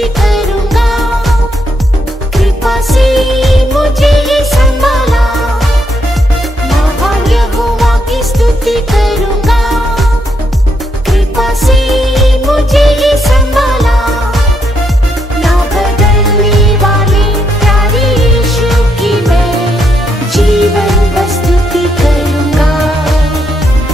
the end.